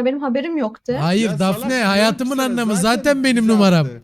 arkadaşlar benim haberim yoktu. Hayır Ya Dafne salak, hayatımın sana, anlamı zaten benim bizi numaram. attı.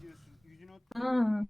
Ha.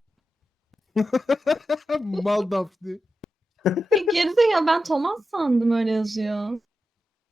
Mal Daphne. Gerizekalı ben Thomas sandım öyle yazıyor.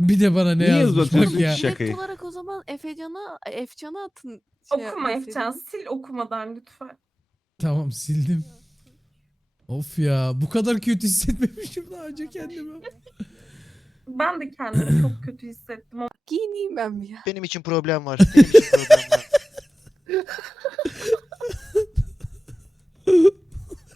Bir de bana ne Niye yazmış uzatıyorsun ya. ki? Şakayı. Direkt olarak o zaman Efecan'a Efcan'a atın. şey Okuma yapmasaydı. Efcan. Sil okumadan lütfen. Tamam sildim. Of ya bu kadar kötü hissetmemişim daha önce kendimi. Ben de kendimi çok kötü hissettim ama Giyineyim ben bir ya. Benim için problem var. Benim için problem var.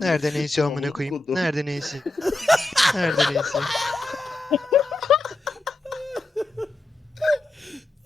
Nerede neyse amına koyayım. Nerede neyse. Nerede neyse.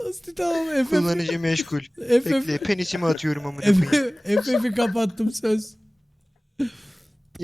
Asti tamam FF. Kullanıcı meşgul. Bekle FF. penisimi atıyorum amına koyayım. FF'i kapattım söz.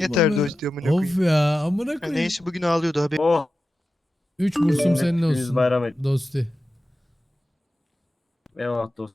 Yeter dost amına Of koyayım. ya amına Ha, koyayım. neyse bugün ağlıyordu haber. Oh. 3 bursum senin hepiniz olsun. bayram et. Dosti. Eyvallah dost.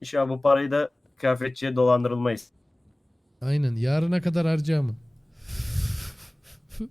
İnşallah bu parayı da kıyafetçiye dolandırılmayız. Aynen yarına kadar harcama.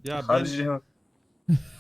Ya ben, Harcayacağım.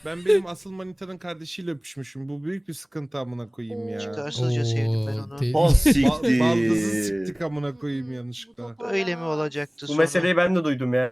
Ben benim asıl manitanın kardeşiyle öpüşmüşüm. Bu büyük bir sıkıntı amına koyayım ya. Çıkarsızca sevdim ben onu. te- O Ba- baldızı siktik amına koyayım yanlışlıkla. Öyle mi olacaktı Bu sonra? meseleyi ben de duydum ya.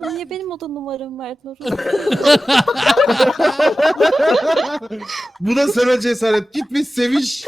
Niye benim oda numaramı verdin oraya? Bu da sana cesaret. Gitmiş seviş.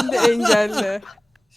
Şimdi engelle.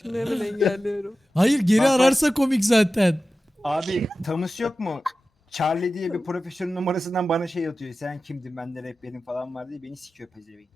Şimdi hemen engelliyorum. Hayır geri Bak, bak. ararsa komik zaten. Abi Tamus yok mu? Charlie diye bir profesörün numarasından bana şey atıyor. Sen kimdin bende rehberin falan var diye beni sikiyor pezevenk.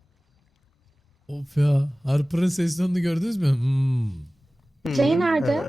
Of ya. Harper'ın ses tonunu gördünüz mü? Hmm. Jay nerede?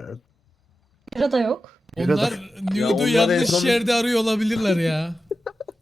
Bira da yok. Onlar Ya nude'u onlar yanlış son- yerde arıyor olabilirler ya.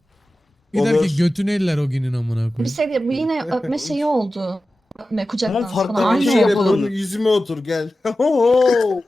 Gider ki götünü eller o günün amına Bir koyayım. şey diyeyim, bu yine öpme şeyi oldu. Öpme kucaktan Ama farklı falan. bir Aynı şey yapalım. Yüzüme otur gel. Oho.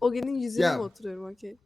Oge'nin yüzüne Ya. mi oturuyorum okey?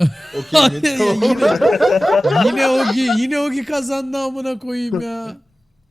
Okey. Tamam. yine, yine Ogi, yine Ogi kazandı amına koyayım ya.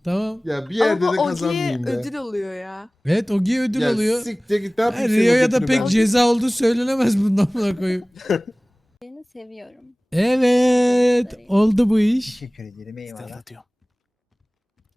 Tamam. ya bir yerde de Ama Oge'ye kazanmayayım be. ödül oluyor ya. Evet Ogi ödül Ya alıyor. Siktir git ne Ha, yapayım senin Rio'ya da pek ben? ceza olduğu söylenemez bundan amına koyayım. Seni seviyorum. Evet. Oldu bu iş. Teşekkür ederim eyvallah.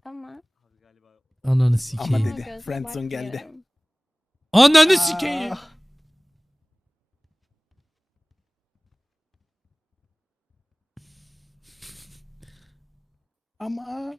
Ama Ananı sikeyim. ama dedi, gözle friendzone geldi. bakmıyorum. Ananı sikeyim. Ama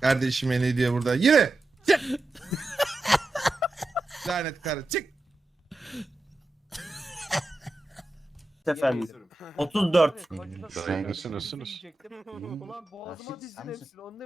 Kardeşime ne diyor burada? Yine. Çık. Lanet karı çık. Efendim. 34.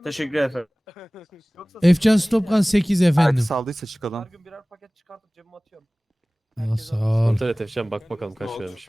Teşekkür ederim. Efcan Stopkan 8 efendim. saldıysa çıkalım. gün birer paket çıkartıp cebime atıyorum. Aa, sağ ol. Evet Efşan bak bakalım kaç vermiş.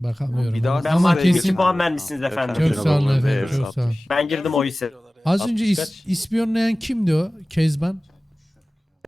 Bakamıyorum. Bir daha ama- Ben ama marketing kesin. puan vermişsiniz efendim. Çok sağ olun efendim. Evet, Çok sağ olun. Ben girdim o ise. Az önce is- kaç? ispiyonlayan kimdi o? Kezban.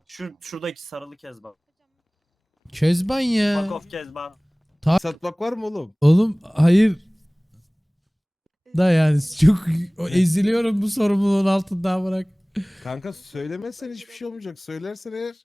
Şu şuradaki sarılı kezban. Kezban ya. Fuck off kezban. Satmak var mı oğlum? Oğlum hayır. Da yani çok o eziliyorum bu sorumluluğun altında bırak. Kanka söylemezsen hiçbir şey olmayacak. Söylersen eğer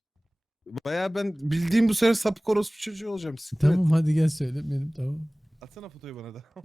Baya ben bildiğim bu sefer sapık orospu çocuğu olacağım. Siktir et. Tamam hadi gel söyle benim tamam. Atsana fotoyu bana da.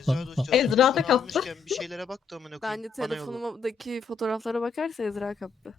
Ezra dost Ezra da kaptı. almışken Bir şeylere bak da amına koyayım. Bana yolla. telefonumdaki fotoğraflara bakarsa Ezra kaptı.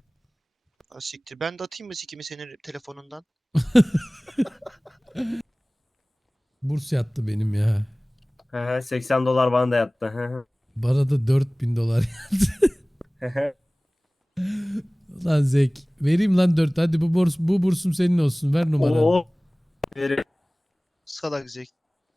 Ha, siktir. Ben de atayım mı sikimi senin telefonundan? Burs yattı benim ya. Hı hı, 80 dolar bana da yattı. Hı hı. Bana da 4000 dolar. Hı hı. lan Zek. Vereyim lan 4. Hadi bu burs bu bursum senin olsun. Ver numaranı. Oo. Veri- Salak zek.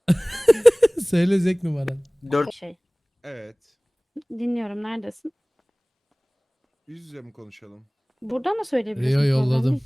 Söyle Zek numaranı. 4 Şey, Evet. dinliyorum. Neredesin? Yüz yüze mi konuşalım? Buradan da söyleyebilirsin. Rio problem yolladım. değil.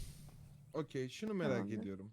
Okey şunu merak Tamamdır. ediyorum.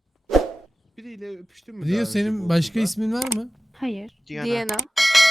Biriyle öpüştün mü daha Rio önce senin başka okulda? ismin var mı? Hayır. Diana. Diana.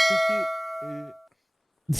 Peki e...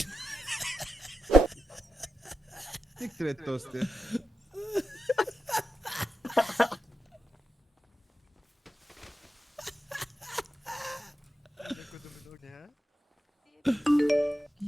Siktir et dostu.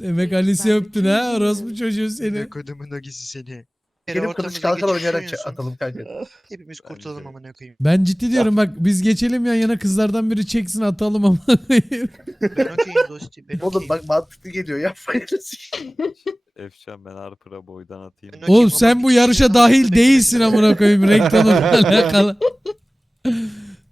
Demek Alice'i öptün ha. Orospu çocuğu seni. kodumun o gizli seni. Gelip kılıç kalkan oynayarak atalım kanka. Hepimiz kurtulalım amına koyayım. Ben ciddi diyorum bak biz geçelim yan yana kızlardan biri çeksin atalım ama. Ben okeyim dosti. Ben Oğlum okeyim. bak mantıklı geliyor yapmayın. Efşan ben Harper'a boydan atayım. Ben Oğlum sen bu yarışa dahil değilsin amına koyayım renk tonuyla alakalı.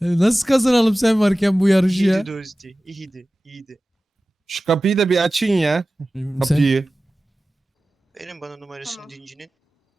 Nasıl kazanalım sen varken bu yarışı ya? İyiydi dosti. İyiydi. iyiydi. Şu kapıyı da bir açın ya. Sen, Kapıyı. Verin bana numarasını Tamam. dincinin.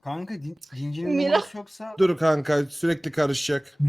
Kanka din, dincinin Mira. numarası yoksa Dur kanka sürekli karışacak.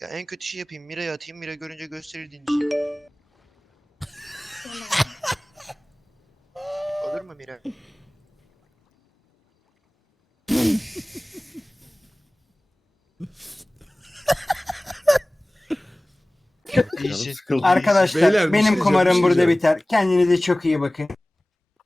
Ya en kötü şey yapayım. Mira'ya atayım. Mira görünce gösterir dinciyi. Olur mu Mira? İyisin. arkadaşlar Beyler, bir benim şey diyeceğim, kumarım bir şey burada diyeceğim. biter. Kendinize çok iyi bakın.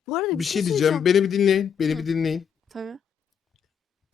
Bu arada Bir şey diyeceğim. Beni bir dinleyin. Beni bir dinleyin. Tabii.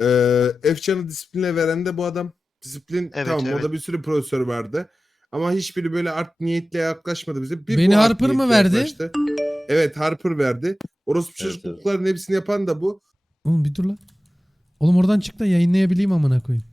Ee, Efcan'ı disipline veren de bu adam. Disiplin Evet, tamam evet. orada bir sürü profesör vardı. Ama hiçbiri böyle art niyetle yaklaşmadı bize. Bir Beni bu art Harper mı niyetle verdi? yaklaştı. Evet Harper verdi. Orospu Evet, çocuklukların hepsini yapan da bu. Oğlum bir dur lan. Oğlum oradan çık da yayınlayabileyim amına koyayım.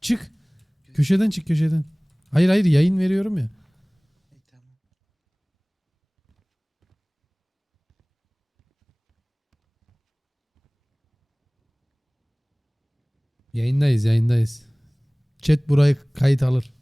Çık. Köşeden çık köşeden. Hayır hayır yayın veriyorum ya. Yayındayız yayındayız. Chat burayı kayıt alır.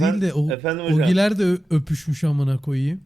Değil de o, Efendim Ogiler de ö- öpüşmüş amına koyayım.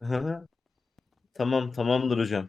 Tamam tamamdır hocam.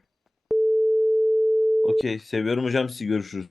Okey seviyorum hocam sizi görüşürüz.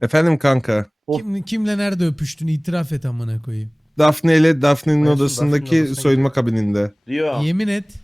Efendim kanka. Kim, kimle nerede öpüştün itiraf et amına koyayım. Daphne ile Daphne'nin odasındaki Daphne'nin odasına soyunma kabininde. Rio Yemin et. gel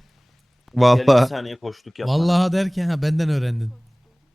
bir Vallahi. saniye koştuk yap. Vallahi derken ha benden öğrendin.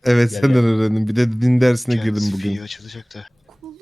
Evet Gel, senden gel. öğrendim. Bir de din dersine girdim bugün. açılacak da. Kolum.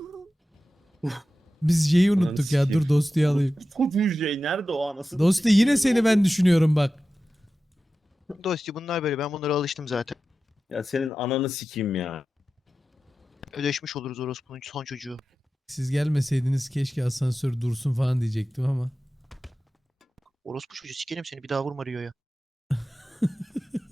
Biz şeyi Ulan unuttuk ya. sikeyim. Dur Dosti'yi alayım. Bu şey nerede o anasını? Dosti yine seni ben düşünüyorum bak. Dosti bunlar böyle. Ben bunlara alıştım zaten. Ya senin ananı sikeyim ya. Ödeşmiş oluruz orospunun son çocuğu. Siz gelmeseydiniz keşke asansör dursun falan diyecektim ama. Orospu çocuğu sikerim seni bir daha vurma Rio'ya.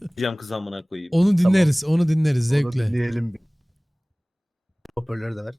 Diyeceğim kız amına koyayım. Onu dinleriz, onu dinleriz Onu zevkle. dinleyelim bir. Hoparlör de ver.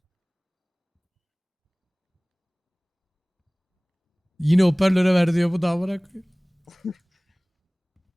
Yine hoparlöre ver diyor bu da bırak.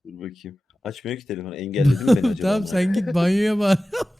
Dur bakayım. Açmıyor ki telefonu. Engelledin mi beni acaba? tamam sen git banyoya bak.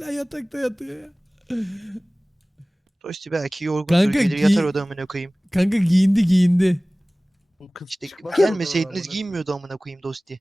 Hala yatakta yatıyor ya. Dosti belki yorgundur Kanka, gelir giy- yatar o da amına koyayım. Kanka giyindi giyindi. İşte Çıkmaz gelmeseydiniz oradan, giyinmiyordu amına koyayım Dosti.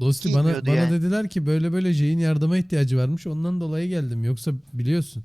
Dosti bana Giymiyordu bana yani. dediler ki böyle böyle Jay'in yardıma ihtiyacı varmış. Ondan dolayı geldim. Yoksa biliyorsun.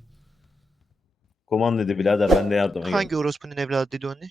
Koman dedi birader ben de yardıma geldim. Hangi orospunun evladı dedi o ne?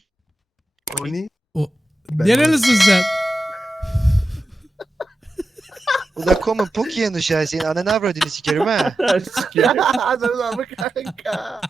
O ne? Ben Nerelisin sen? Ula common poki yanlış ya senin ananı avradını sikerim ha. Adamın amı kanka.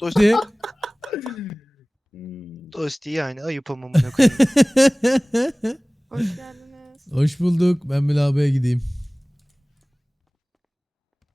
Dosti, De- Hmm. Dosti yani ayıp ama amına koyayım. Hoş geldiniz. Hoş bulduk. Ben bir lavaboya gideyim.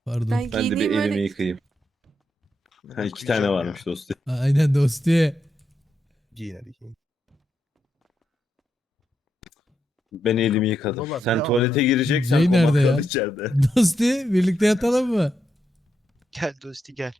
Pardon. Ben Ben de bir giyineyim elimi öyle. yıkayayım. Ha, iki tane varmış dostu. Aynen Dosti. Giyin hadi giyin. Ben elimi yıkadım. Ulan Sen ya tuvalete gireceksen koman nerede ya? içeride. Dosti birlikte yatalım mı? Gel Dosti gel.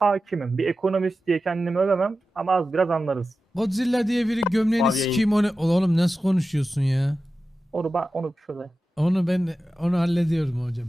Hakimim. Bir ekonomist diye kendimi övemem ama az biraz anlarız. Godzilla diye biri gömleğini Abi yayın- sikeyim onu. Oğlum nasıl konuşuyorsun ya? Onu ben onu şöyle. Onu ben onu hallediyorum hocam.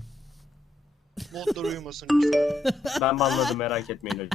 Modlar uyumasın lütfen. ben banladım merak etmeyin hocam.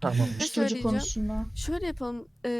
Tamam. Uyuşturucu söyleyeceğim? konusunda. Şöyle yapalım. E,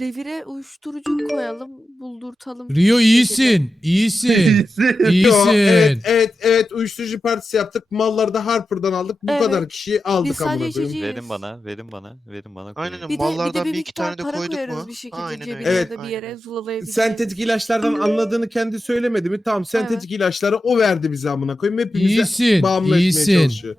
revire uyuşturucu koyalım. Buldurtalım. Rio iyisin. iyisin. İyisin. evet, evet, evet. Uyuşturucu partisi yaptık. Malları da Harper'dan aldık. Bu Evet. kadar kişiyi aldık Biz amına sadece koyayım. içeceğiz. Verin bana, verin bana, verin bana. Aynen koyayım. Bir de, bir de Mallardan bir bir iki miktar tane de para koyduk koyarız mu? bir şekilde Aynen cebine öyle. Evet. ya da bir yere Aynen. zulalayabiliriz. Sentetik ilaçlardan anladığını kendi söylemedi mi? Tamam sentetik ilaçları o verdi bize amına koyayım. Hepimize İyisin. bağımlı etmeye İyisin. çalışıyor.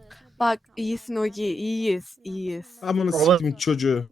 Bak iyisin Ogi. iyiyiz. iyiyiz. Amına Ola- sikim çocuğu.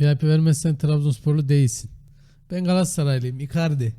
VIP vermezsen Trabzonsporlu değilsin. Ben Galatasaraylıyım. Icardi.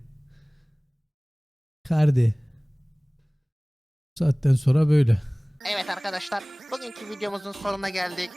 Icardi. Bu Saatten sonra böyle. Evet arkadaşlar bugünkü videomuzun sonuna geldik.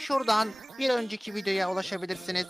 şuradan bir önceki videoya ulaşabilirsiniz.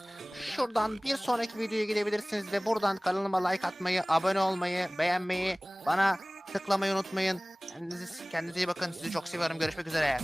Şuradan bir sonraki videoya gidebilirsiniz ve buradan kanalıma like atmayı, abone olmayı, beğenmeyi, bana tıklamayı unutmayın. Kendinize, kendinize iyi bakın. Sizi çok seviyorum. Görüşmek üzere.